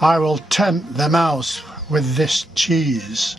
I will tempt the mouse with this cheese.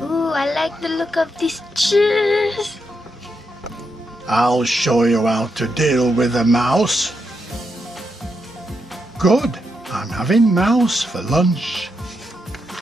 Ooh, I like the look of this cheese. I'll show you how to deal with a mouse. Good, I'm having mouse for lunch.